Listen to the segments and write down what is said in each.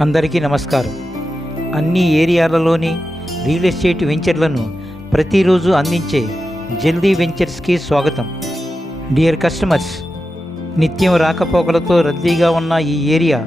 అందరికీ నమస్కారం. అన్ని ఏరియాలలోని రియల్ ఎస్టేట్ వెంచర్లను ప్రతిరోజు అందించే జల్దీ వెంచర్స్కి స్వాగతం. డియర్ కస్టమర్స్ నిత్యం రాకపోకలతో రద్దీగా ఉన్న ఈ ఏరియా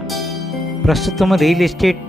ప్రస్తుతం రియల్ ఎస్టేట్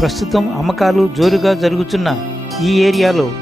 ప్రస్తుతం అమ్మకాలు జోరుగా జరుగుతున్న ఈ ఏరియాలో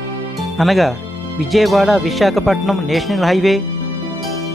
అనగా విజయవాడ విశాఖపట్నం నేషనల్ హైవే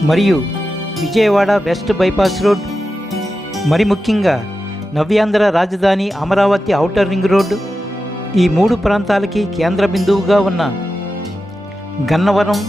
మరియు విజయవాడ వెస్ట్ బైపాస్ రోడ్ మరి ముఖ్యంగా నవ్యాంధ్ర రాజధాని అమరావతి ఔటర్ రింగ్ రోడ్డు. ఈ మూడు ప్రాంతాలకి కేంద్ర బిందువుగా ఉన్న గన్నవరం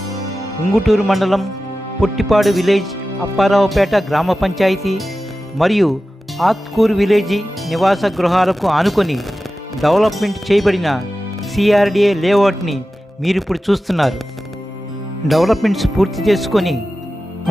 ఉంగుటూరు మండలం పొట్టిపాడు విలేజ్ అప్పారావుపేట గ్రామ పంచాయతీ మరియు ఆత్కూరు విలేజీ నివాస గృహాలకు ఆనుకొని డెవలప్మెంట్ చేయబడిన సిఆర్డిఏ లేఅవుట్ని మీరు ఇప్పుడు చూస్తున్నారు. డెవలప్మెంట్స్ పూర్తి చేసుకొని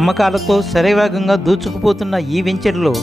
అమ్మకాలతో శరవేగంగా దూచుకుపోతున్న ఈ వెంచర్లో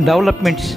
డెవలప్మెంట్స్.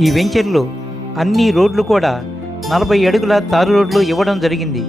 ఈ వెంచర్లో అన్ని రోడ్లు కూడా నలభై అడుగుల తారు రోడ్లు ఇవ్వడం జరిగింది.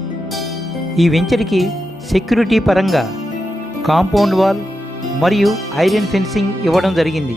ఈ వెంచర్కి సెక్యూరిటీ పరంగా కాంపౌండ్ వాల్ మరియు ఐరన్ ఫెన్సింగ్ ఇవ్వడం జరిగింది.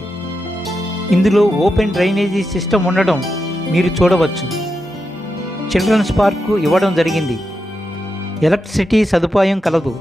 ఇందులో ఓపెన్ డ్రైనేజీ సిస్టమ్ ఉండడం మీరు చూడవచ్చు. చిల్డ్రన్స్ పార్కు ఇవ్వడం జరిగింది. ఎలక్ట్రిసిటీ సదుపాయం కలదు.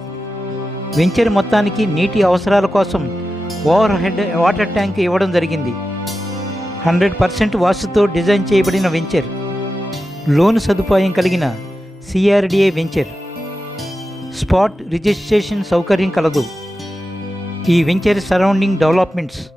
వెంచర్ మొత్తానికి నీటి అవసరాల కోసం ఓవర్ హెడ్ వాటర్ ట్యాంక్ ఇవ్వడం జరిగింది. హండ్రెడ్ పర్సెంట్ వాస్తుతో డిజైన్ చేయబడిన వెంచర్. లోన్ సదుపాయం కలిగిన సిఆర్డిఏ వెంచర్. స్పాట్ రిజిస్ట్రేషన్ సౌకర్యం కలదు. ఈ వెంచర్ సరౌండింగ్ డెవలప్మెంట్స్.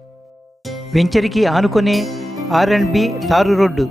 వెంచర్కి ఆనుకునే ఆర్ అండ్ బి తారు రోడ్డు.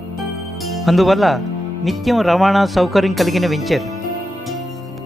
అందువల్ల నిత్యం రవాణా సౌకర్యం కలిగిన వెంచర్.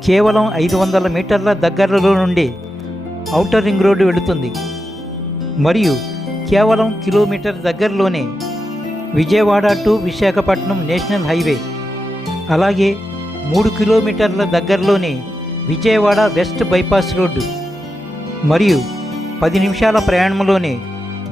కేవలం ఐదు వందల మీటర్ల దగ్గరలో నుండి ఔటర్ రింగ్ రోడ్డు వెళుతుంది. మరియు కేవలం కిలోమీటర్ దగ్గరలోనే Vijayawada to Visakhapatnam national highway. అలాగే మూడు కిలోమీటర్ల దగ్గరలోనే విజయవాడ వెస్ట్ బైపాస్ రోడ్డు. మరియు పది నిమిషాల ప్రయాణంలోనే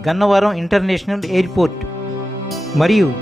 గన్నవరం ఇంటర్నేషనల్ ఎయిర్పోర్ట్. మరియు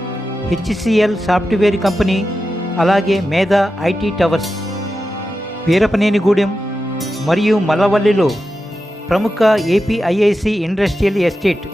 హెచ్సిఎల్ సాఫ్ట్వేర్ కంపెనీ అలాగే మేధా ఐటీ టవర్స్. వీరపనేనిగూడెం మరియు మల్లవల్లిలో ప్రముఖ ఏపీఐఐసి ఇండస్ట్రియల్ ఎస్టేట్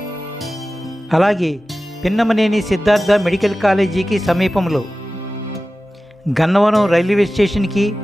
అలాగే పిన్నమనేని సిద్ధార్థ మెడికల్ కాలేజీకి సమీపంలో గన్నవరం రైల్వే స్టేషన్కి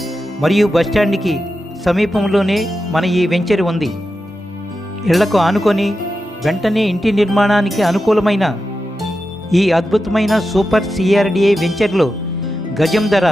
మరియు బస్టాండ్కి సమీపంలోనే మన ఈ వెంచర్ ఉంది. ఇళ్ళకు ఆనుకొని వెంటనే ఇంటి నిర్మాణానికి అనుకూలమైన ఈ అద్భుతమైన సూపర్ సిఆర్డిఏ వెంచర్లో గజం ధర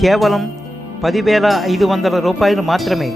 కేవలం పదివేల ఐదు వందల రూపాయలు మాత్రమే.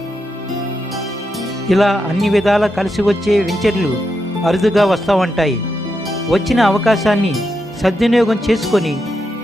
ఇలా అన్ని విధాలా కలిసి వచ్చే వెంచర్లు అరుదుగా వస్తూ ఉంటాయి వచ్చిన అవకాశాన్ని సద్వినియోగం చేసుకొని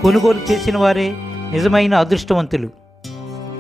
కొనుగోలు చేసిన వారే నిజమైన అదృష్టవంతులు.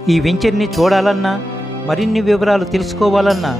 ఈ వెంచర్ని చూడాలన్నా మరిన్ని వివరాలు తెలుసుకోవాలన్నా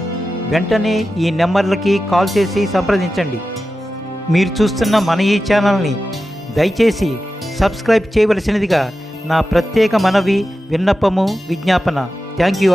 వెంటనే ఈ నెంబర్లకి కాల్ చేసి సంప్రదించండి. మీరు చూస్తున్న మన ఈ ఛానల్ని దయచేసి సబ్స్క్రైబ్ చేయవలసినదిగా నా ప్రత్యేక మనవి విన్నపము విజ్ఞాపన. Thank you.